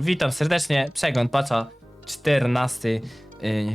Witam serdecznie. Przegląd patcha 14 y,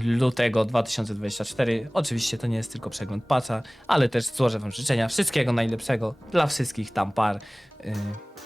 lutego 2024. Oczywiście to nie jest tylko przegląd patcha, ale też złożę wam życzenia wszystkiego najlepszego dla wszystkich tam par. y,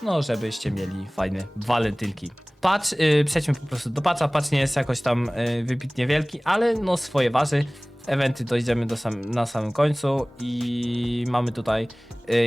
No, żebyście mieli fajne walentynki. Patch, y, przejdźmy po prostu do patcha. Patch nie jest jakoś tam wybitnie wielki, ale no swoje waży. Eventy dojdziemy do sam, na samym końcu i mamy tutaj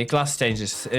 class changes.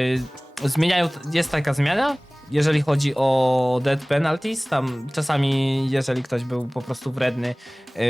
Zmieniają, jest taka zmiana, jeżeli chodzi o dead penalties, tam czasami jeżeli ktoś był po prostu wredny, yy,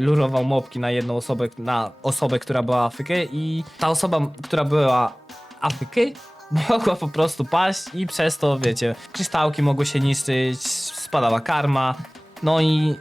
lurował mopki na jedną osobę, na osobę, która była Afrykę i ta osoba, która była Afryky, mogła po prostu paść i przez to, wiecie, kryształki mogły się niszczyć, spadała karma, no i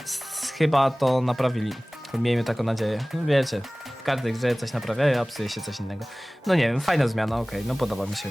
chyba to naprawili. Miejmy taką nadzieję. No wiecie, w każdej grze coś naprawiają, a psuje się coś innego. No nie wiem, fajna zmiana, okej, no podoba mi się.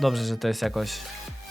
Dobrze, że to jest jakoś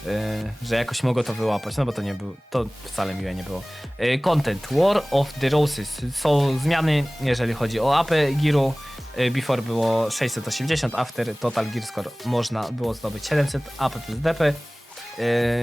Yy, że jakoś mogło to wyłapać, no bo to nie było, to wcale miłe nie było. Yy, content, War of the Roses. Są zmiany, jeżeli chodzi o AP Giru. Yy, before było 680, after Total Gear Score można było zdobyć 700, AP plus DP.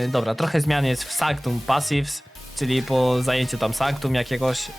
Dobra, trochę zmian jest w Sanctum Passives, czyli po zajęciu tam Sanctum jakiegoś,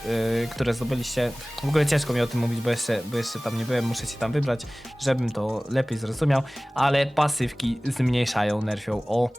które zdobyliście. W ogóle ciężko mi o tym mówić, bo jeszcze, bo jeszcze tam nie byłem, muszę się tam wybrać, żebym to lepiej zrozumiał, ale pasywki zmniejszają, nerfią o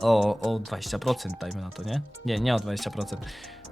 o, o 20%, dajmy na to, nie? Nie, nie o 20%.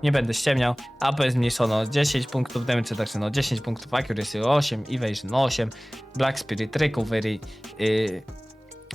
Nie będę ściemniał. AP zmniejszono o 10 punktów, damage reduction o 10 punktów, accuracy o 8, evasion o 8, black spirit recovery, yy,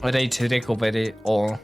rage recovery o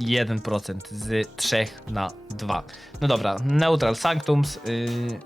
1% z 3 na 2. No dobra, neutral sanctums, yy,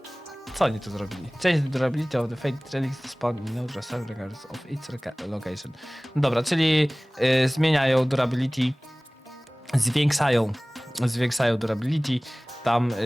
co oni tu zrobili? Change the durability of the fate relics to spawn neutral sanctum regardless of its loca- location. No dobra, czyli yy, zmieniają durability zwiększają, zwiększają durability tam yy,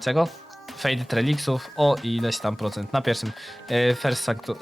czego? Faded Relicsów o ileś tam procent. Na pierwszym yy, first sanctum,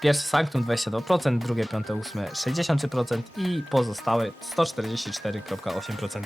pierwszy Sanctum 22%, drugie, piąte, ósme 63% i pozostałe 144,8%.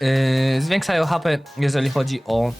Yy, zwiększają HP, jeżeli chodzi o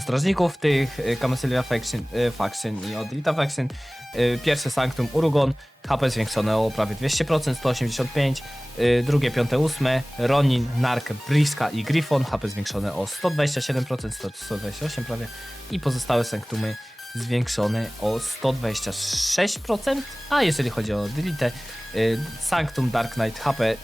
strażników tych y, Camasylvia Faction, y, Faction i Odrita Faction. Y, Pierwsze Sanctum Urugon, HP zwiększone o prawie 200%, 185. y, Drugie, piąte, ósme, Ronin, Nark, Briska i Griffon, HP zwiększone o 127%, 100 128 prawie. I pozostałe Sanctumy zwiększone o 126%. A jeżeli chodzi o Delete, y, Sanctum Dark Knight HP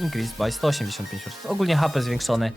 increased by 185%. Ogólnie HP zwiększone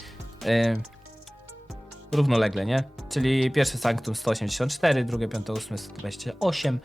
równolegle, nie? Czyli pierwszy Sanctum 184, drugie, piąte, ósme 128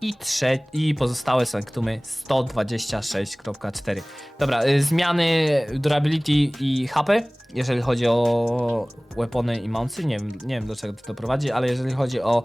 i, trze- i pozostałe Sanctumy 126.4. Dobra, y, zmiany durability i HP, jeżeli chodzi o weapony i mountsy, nie wiem, nie wiem do czego to doprowadzi, ale jeżeli chodzi o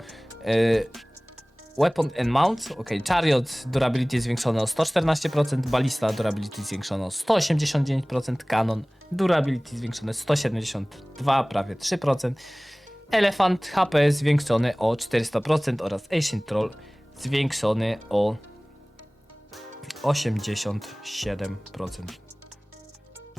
y, Weapon and Mount, ok, Chariot durability zwiększone o 114%, Ballista durability zwiększone o 189%, Canon durability zwiększone 172, prawie 3%, Elephant HP zwiększony o 400% oraz Ancient Troll zwiększony o 87%.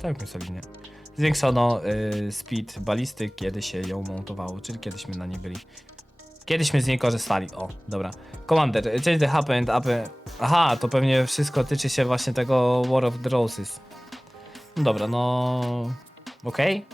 Całkiem solidnie. Zwiększono y, speed balisty, kiedy się ją montowało, czyli kiedyśmy na niej byli. Kiedyśmy z niej korzystali. O, dobra. Commander, change the HP and up. Aha, to pewnie wszystko tyczy się właśnie tego War of the. No dobra, no. Okej.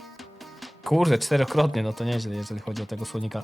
Kurde, czterokrotnie, no to nieźle, jeżeli chodzi o tego słonika.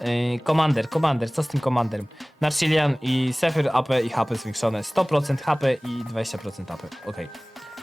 Yy, Commander, Commander, co z tym Commanderem? Narcilian i Sephyr AP i HP zwiększone 100% HP i 20% AP.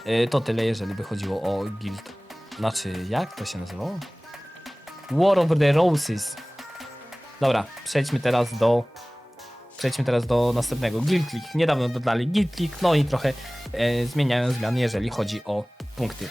Yy, to tyle, jeżeli by chodziło o guild. Znaczy, jak to się nazywało? War of the Roses. Dobra, przejdźmy teraz do. Przejdźmy teraz do następnego. Guild Click. Niedawno dodali Guild Click, no i trochę e, zmieniają zmiany, jeżeli chodzi o punkty.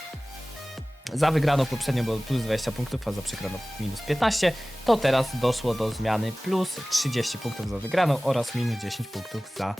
Za wygraną poprzednio było plus 20 punktów, a za przegraną minus 15. To teraz doszło do zmiany plus 30 punktów za wygraną oraz minus 10 punktów za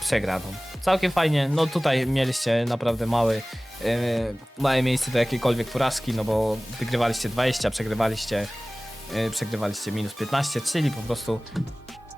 przegraną. Całkiem fajnie. No tutaj mieliście naprawdę mały, e, małe miejsce do jakiejkolwiek porażki, no bo wygrywaliście 20, przegrywaliście yy, przegrywaliście minus 15, czyli po prostu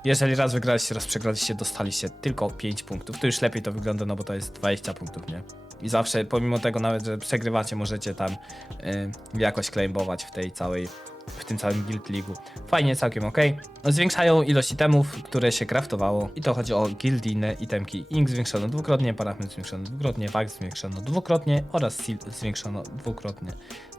jeżeli raz wygraliście, raz przegraliście, dostaliście tylko 5 punktów. To już lepiej to wygląda, no bo to jest 20 punktów, nie? I zawsze, pomimo tego nawet, że przegrywacie, możecie tam y, jakoś claimować w tej całej, w tym całym Guild League'u. Fajnie, całkiem ok. Zwiększają ilość itemów, które się craftowało. I to chodzi o gildijne itemki. Ink zwiększono dwukrotnie, parachment zwiększono dwukrotnie, wax zwiększono dwukrotnie oraz seal zwiększono dwukrotnie.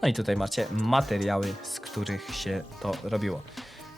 No i tutaj macie materiały, z których się to robiło.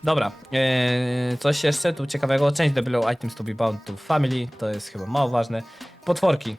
Dobra, eee, coś jeszcze tu ciekawego. Change the below items to be bound to family, to jest chyba mało ważne. Potworki.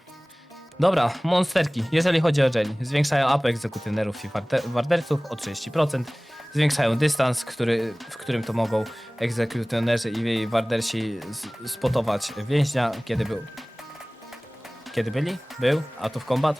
Dobra, monsterki. Jeżeli chodzi o Jelly, zwiększają AP egzekutynerów i warderców o 30%. Zwiększają dystans, który, w którym to mogą egzekutynerzy i wardersi z- spotować więźnia, kiedy był. Kiedy byli? Był? Out of combat?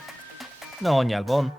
No, oni albo on.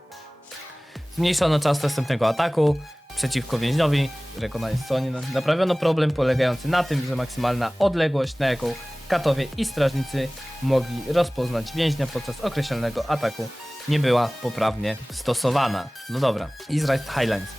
Zmniejszono czas następnego ataku przeciwko więźniowi. Rekonając co oni na- naprawiono problem polegający na tym, że maksymalna odległość, na jaką katowie i strażnicy mogli rozpoznać więźnia podczas określonego ataku, nie była poprawnie stosowana. No dobra, Israel Highlands.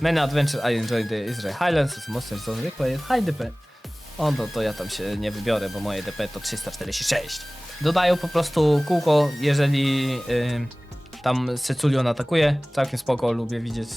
Many adventure I enjoy the Israel Highlands as monster zone required high DP. O, no to ja tam się nie wybiorę, bo moje DP to 346. Dodają po prostu kółko, jeżeli y, tam Seculion atakuje. Całkiem spoko, lubię widzieć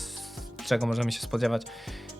czego możemy się spodziewać.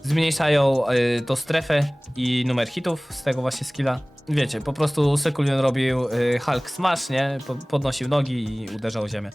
Zmniejszają y, to strefę i numer hitów z tego właśnie skilla. Wiecie, po prostu Seculion robił y, Hulk Smash, nie? Po, podnosił nogi i uderzał o ziemię.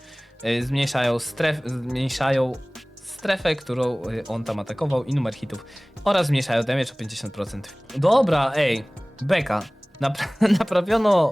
Y, zmniejszają, stref, zmniejszają strefę, którą y, on tam atakował i numer hitów oraz zmniejszają damage o 50%. Dobra, ej, beka. Napra naprawiono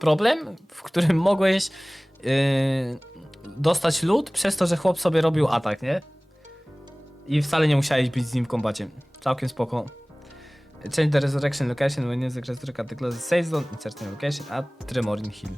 problem, w którym mogłeś yy, dostać loot przez to, że chłop sobie robił atak, nie? I wcale nie musiałeś być z nim w kombacie. Całkiem spoko. Change the resurrection location when music resurrect the closest safe zone in certain location at Tremorin Hill.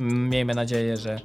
Miejmy nadzieję, że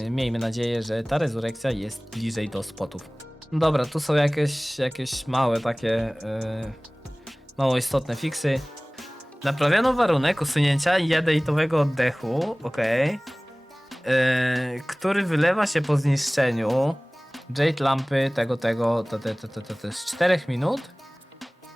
yy, miejmy nadzieję, że ta rezurekcja jest bliżej do spotów. Dobra, tu są jakieś, jakieś małe takie yy, mało istotne fiksy. Naprawiono warunek usunięcia jadeitowego oddechu, okej, yy, który wylewa się po zniszczeniu Jade lampy tego, tego, to, to, to, to, to, to jest 4 minut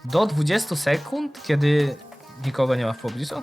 do 20 sekund, kiedy nikogo nie ma w pobliżu.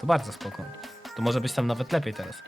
To bardzo spoko. To może być tam nawet lepiej teraz.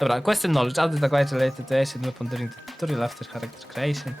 Dobra, question knowledge, added the quite related to action weapon during the tutorial after character creation.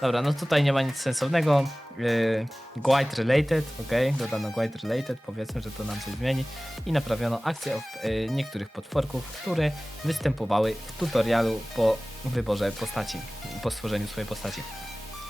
Dobra, no tutaj nie ma nic sensownego. Yy, Guide related, ok, dodano guide related, powiedzmy, że to nam coś zmieni. I naprawiono akcję of, yy, niektórych potworków, które występowały w tutorialu po wyborze postaci, po stworzeniu swojej postaci.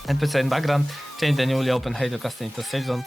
NPC in background, change the newly open Halo custom to save zone.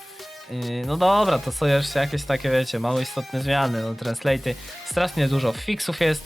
No dobra, to są jeszcze jakieś takie, wiecie, mało istotne zmiany, no translate'y. Strasznie dużo fixów jest.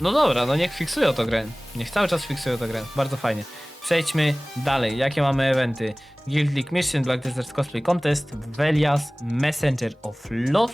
No dobra, no niech fiksują to grę. Niech cały czas fiksują to grę. Bardzo fajnie. Przejdźmy dalej. Jakie mamy eventy? Guild League Mission, Black Desert Cosplay Contest, Velias, Messenger of Love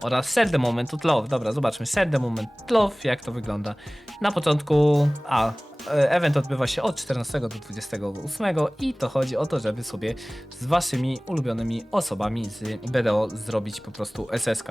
oraz Share the Moment with Love. Dobra, zobaczmy. Share the Moment Love, jak to wygląda. Na początku, a, event odbywa się od 14 do 28 i to chodzi o to, żeby sobie z waszymi ulubionymi osobami z BDO zrobić po prostu SSK.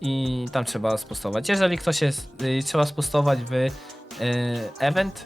I tam trzeba spostować. Jeżeli ktoś jest, y, trzeba spostować w y, event,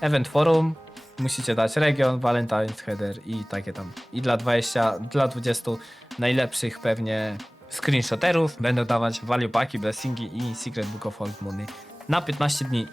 event forum, musicie dać region, Valentine's header i takie tam. I dla 20, dla 20 najlepszych pewnie screenshoterów będą dawać value packi, blessingi i secret book of old money na 15 dni.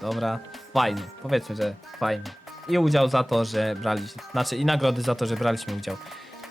Dobra, fajnie, powiedzmy, że fajnie. I udział za to, że braliśmy, znaczy i nagrody za to, że braliśmy udział.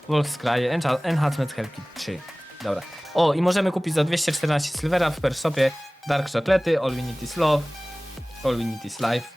Wolf Scry, Enhancement Help Kit 3. Dobra. O, i możemy kupić za 214 silvera w per shopie Dark Chocolate, All We Need Is Love, All We Need Is Life.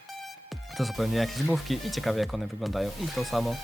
To są pewnie jakieś główki i ciekawe jak one wyglądają. I to samo.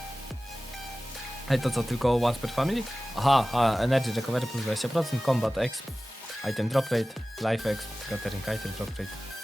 Ale to co, tylko once per family? Aha, aha, Energy Recovery plus 20%, Combat Exp, Item Drop Rate, Life Exp, Gathering Item Drop Rate.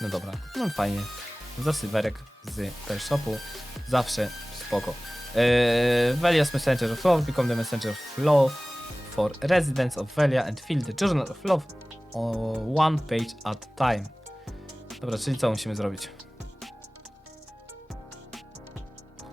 No dobra, no fajnie. Za silverek z per shopu zawsze spoko. Eee, Messenger of Love, become the Messenger of Love for residents of Velia and fill the Journal of Love one page at a time. Dobra, czyli co musimy zrobić?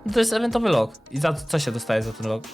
No To jest eventowy log. I za co się dostaje za ten log?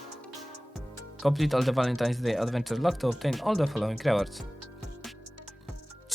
Complete all the Valentine's Day Adventure log to obtain all the following rewards.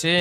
Czy...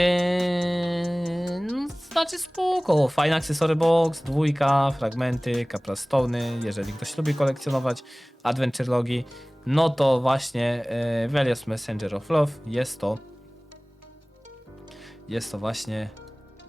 No, znaczy spoko. Fajny akcesory box, dwójka, fragmenty, kaplastony, jeżeli ktoś lubi kolekcjonować adventure logi. no to właśnie e, Velios Messenger of Love jest to jest to właśnie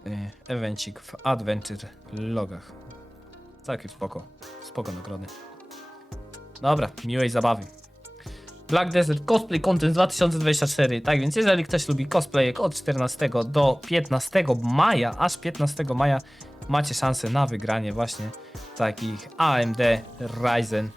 e, evencik w Adventure logach. Całkiem spoko. Spoko nagrody. Dobra, miłej zabawy. Black Desert Cosplay Content 2024. Tak więc, jeżeli ktoś lubi cosplayek od 14 do 15 maja, aż 15 maja, macie szansę na wygranie właśnie takich AMD Ryzen y,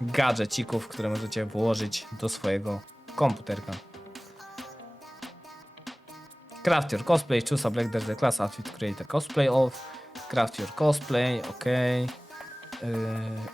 gadżecików, które możecie włożyć do swojego komputerka. Craft your cosplay, choose a Black Desert class outfit, create a cosplay of. Craft your cosplay, ok. Yy,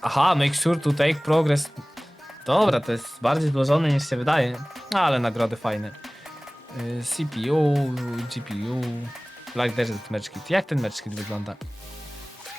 aha, make sure to take progress. Dobra, to jest bardziej złożone niż się wydaje, ale nagrody fajne. Yy, CPU, GPU, Black Desert Match Kit. Jak ten Match Kit wygląda?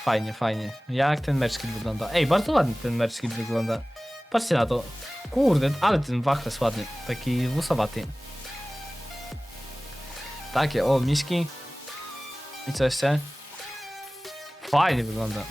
Fajnie, fajnie. Jak ten Match Kit wygląda? Ej, bardzo ładnie ten Match Kit wygląda. Patrzcie na to. Kurde, ale ten wachlarz ładny. Taki wusowaty. Takie, o, miśki. I co jeszcze? Fajnie wygląda.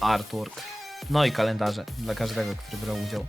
Artwork. No i kalendarze dla każdego, który brał udział.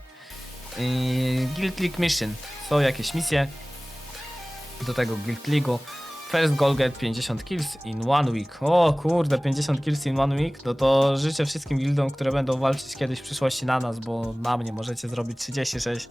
Guild League Mission. Są jakieś misje do tego Guild League'u. First goal get 50 kills in one week. O kurde, 50 kills in one week. No to życzę wszystkim guildom, które będą walczyć kiedyś w przyszłości na nas, bo na mnie możecie zrobić 36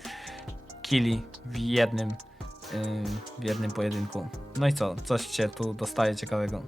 killi w jednym, yy, w jednym pojedynku. No i co? Coś się tu dostaje ciekawego.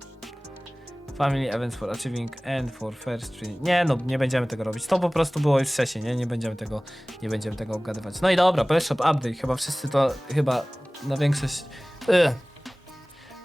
Family events for achieving and for first three. Nie, no nie będziemy tego robić. To po prostu było już wcześniej, nie? Nie będziemy tego, nie będziemy tego obgadywać. No i dobra, Play Shop Update. Chyba wszyscy to, chyba na większość... Ugh.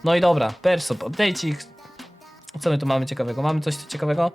No i dobra, Pershop Update'ik. Co my tu mamy ciekawego? Mamy coś ciekawego?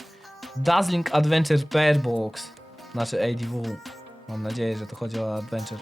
Dazzling Adventure Pair Box. Znaczy ADW. Mam nadzieję, że to chodzi o Adventure.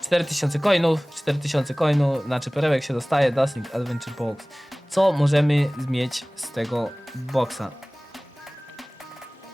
4000 coinów, 4000 coinów, znaczy perełek się dostaje, Dazzling Adventure Box. Co możemy mieć z tego boxa?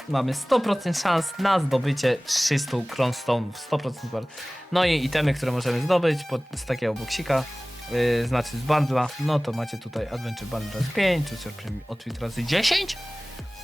Mamy 100% szans na zdobycie 300 Crownstone'ów, 100% bar. No i itemy, które możemy zdobyć pod, z takiego boksika, yy, znaczy z bundla, no to macie tutaj Adventure Bundle razy 5, czy Premium Outfit razy 10?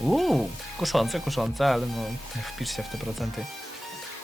Uuu, kuszące, kuszące, ale no wpiszcie w te procenty.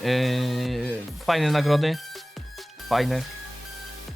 Yy, fajne nagrody, fajne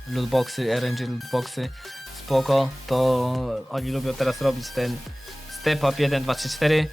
lootboxy, RNG lootboxy, spoko, to oni lubią teraz robić ten step up 1, 2, 3, 4.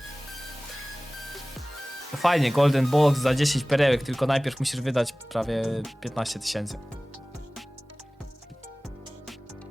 Fajnie, golden box za 10 perełek, tylko najpierw musisz wydać prawie 15 tysięcy.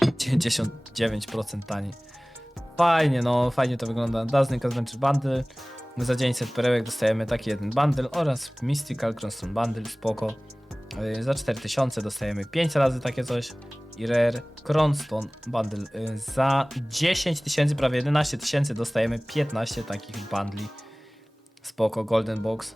99% taniej. Fajnie, no fajnie to wygląda. Dazzling Adventure Bundle. My za 900 perełek dostajemy taki jeden bundle oraz Mystical Crossstone Bundle, spoko. Yy, Za 4000 dostajemy 5 razy takie coś. I Rare Cronstone Bundle. Yy, Za 10 tysięcy, prawie 11 tysięcy dostajemy 15 takich bundli. Spoko, Golden Box.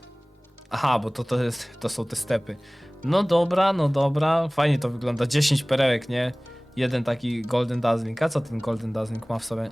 Aha, bo to, to, jest, to są te stepy. No dobra, no dobra. Fajnie to wygląda. 10 perełek, nie? Jeden taki Golden Dazzling. A co ten Golden Dazzling ma w sobie?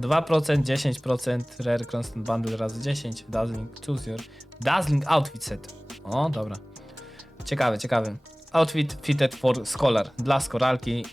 2%, 10%, Rare Constant Bundle razy 10, Dazzling, choose your Dazzling Outfit Set. O, dobra. Ciekawy, ciekawy. Outfit fitted for scholar, dla skoralki.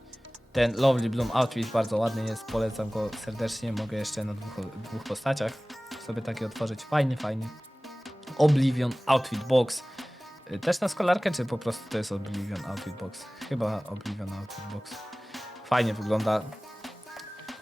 Ten Lovely Bloom outfit bardzo ładny jest, polecam go serdecznie. Mogę jeszcze na dwóch, dwóch postaciach sobie taki otworzyć. Fajny, fajny. Oblivion Outfit Box. Y, Też na skolarkę, czy po prostu to jest Oblivion Outfit Box? Chyba Oblivion Outfit Box. Fajnie wygląda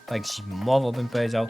tak zimowo bym powiedział.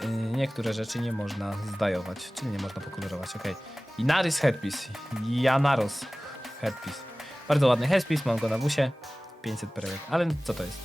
Yy, niektóre rzeczy nie można zdajować, czyli nie można pokolorować, ok. Inaris Headpiece, Janaros Headpiece. Bardzo ładny headpiece, mam go na wusie. 500 perełek, ale co to jest?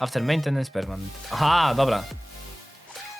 After maintenance permanent. Aha, dobra.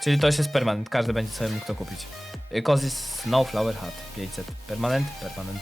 Czyli to już jest permanent, każdy będzie sobie mógł to kupić. Cozy Snowflower Hat 500. Permanent, permanent.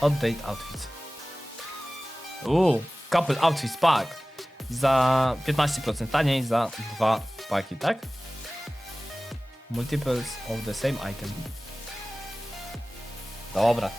Update outfits. Uuu, couple outfits pack za 15% taniej za dwa paki, tak? Multiples of the same item. Dobra.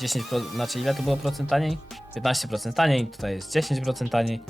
10%, znaczy ile to było procent taniej? 15% taniej, tutaj jest 10% taniej.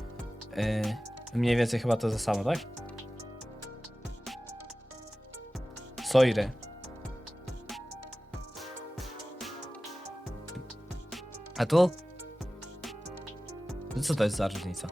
Yy, mniej więcej chyba to za samo, tak? Soire. A tu? To Co to jest za różnica?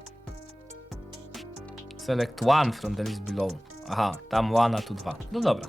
Select one from the list below. Aha, tam one, a tu dwa. No dobra.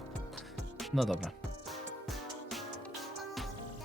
No dobra.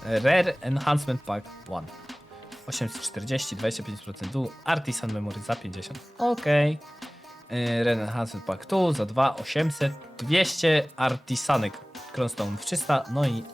Rare Enhancement Pack 1. 840, 25% dół. Artisan Memory za 50. Okej. Okay. Rare Enhancement Pack 2 za 2, 800. 200 Artisanek. Cronstone w 300. No i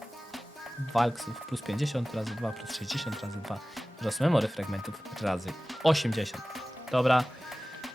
Valksów plus 50 razy 2 plus 60 razy 2 oraz memory fragmentów razy 80. Dobra.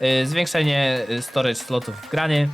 Y, Zwiększenie y, storage slotów w granie.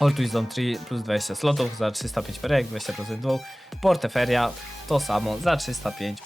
All Wisdom 3 plus 20 slotów za 305 perek, 20% dół. Porteferia to samo za 305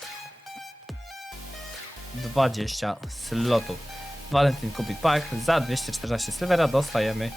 20 slotów. Valentine Cupid Pack za 214 silvera dostajemy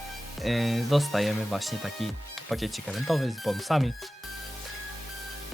yy, dostajemy właśnie taki pakiecik eventowy z bonusami.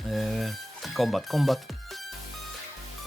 Yy, combat, combat.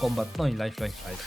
Combat, no i life, life, life.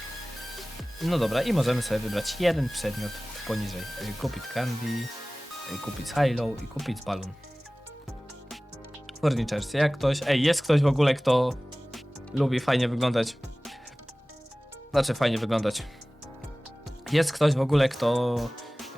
No dobra, i możemy sobie wybrać jeden przedmiot poniżej. Yy, candy, yy, kupić high-low i kupić balloon. Furnitures, jak ktoś... Ej, jest ktoś w ogóle, kto lubi fajnie wyglądać? Znaczy fajnie wyglądać. Jest ktoś w ogóle, kto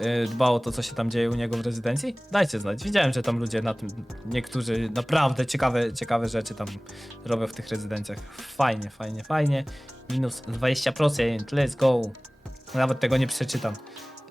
yy, dba o to, co się tam dzieje u niego w rezydencji? Dajcie znać. Widziałem, że tam ludzie na tym, niektórzy naprawdę ciekawe, ciekawe rzeczy tam robią w tych rezydencjach. Fajnie, fajnie, fajnie. Minus 20%, let's go. Nawet tego nie przeczytam.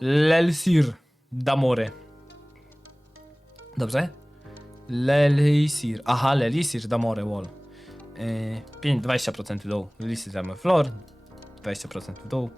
Lelsir Damore. Dobrze? Lelisir. Aha, Lelisir Damore Wall. Yy, 5, 20% w dół. Lelisir Damore Floor. 20% w dół.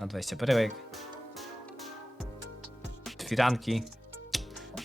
Na 20 perełek. Firanki.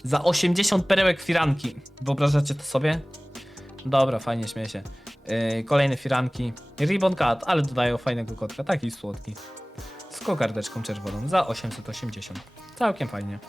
Za 80 perełek firanki. Wyobrażacie to sobie? Dobra, fajnie śmieję się. Yy, kolejne firanki. Ribbon Cut, ale dodają fajnego kotka, taki słodki. Z kokardeczką czerwoną za 880. Całkiem fajnie.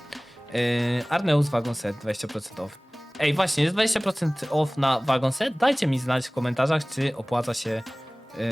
Yy, Arneus Wagon Set 20% off. Ej, właśnie, jest 20% off na wagon set. Dajcie mi znać w komentarzach, czy opłaca się yy,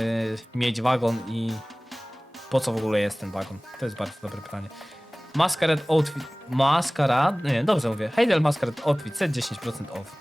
mieć wagon i po co w ogóle jest ten wagon. To jest bardzo dobre pytanie. Masquerade Outfit. Masquerade? Nie, dobrze mówię. Heidel Masquerade Outfit set 10% off.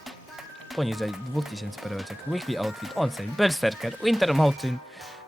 Poniżej 2000 perełeczek. Weekly Outfit on sale. Berserker. Winter Mountain.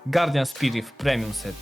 Guardian Spirit Premium Set.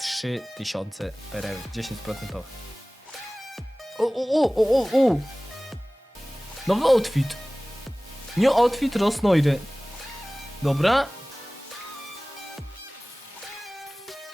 3000 perełek. 10% off. O, o, o, o, o. Nowy outfit. New outfit Rosnoire. Dobra.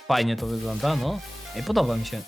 Fajnie to wygląda, no. Ej, podoba mi się.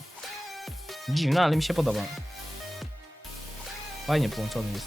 Dziwne, ale mi się podoba. Fajnie połączony jest.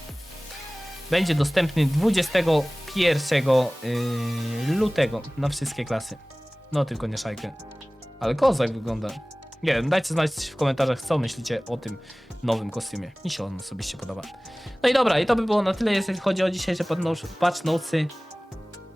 Będzie dostępny 21 yy, lutego na wszystkie klasy. No tylko nie szajkę. Ale kozak wygląda. Nie wiem, dajcie znać w komentarzach, co myślicie o tym nowym kostiumie. Mi się on osobiście podoba. No i dobra, i to by było na tyle, jeżeli chodzi o dzisiejsze patch- notesy.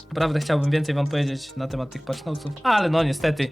Naprawdę chciałbym więcej wam powiedzieć na temat tych patch notesów, ale no niestety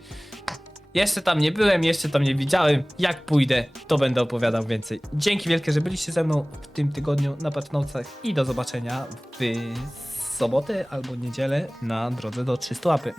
jeszcze tam nie byłem, jeszcze tam nie widziałem. Jak pójdę, to będę opowiadał więcej. Dzięki wielkie, że byliście ze mną w tym tygodniu na patch notesach i do zobaczenia w sobotę albo niedzielę na drodze do 300 łapy.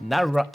Nara!